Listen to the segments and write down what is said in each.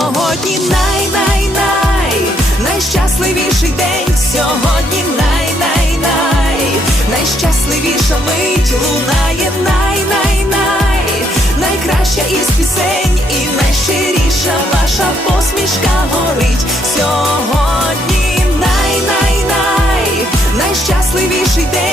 Сьогодні най-най-най, найщасливіший день. Сьогодні най-най-най, найщасливіша мить лунає най-най-най, найкраща із пісень і найщиріша ваша посмішка горить. Сьогодні най-най-най, найщасливіший день.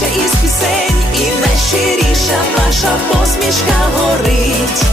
Найкраща із пісень і найщиріша ваша посмішка горить.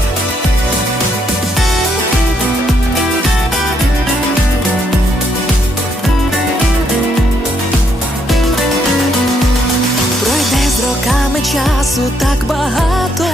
Пройде з роками часу так багато,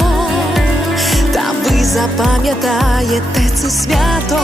та ви запам'ятаєте це свято.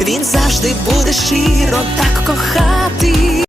Він завжди буде щиро так кохати.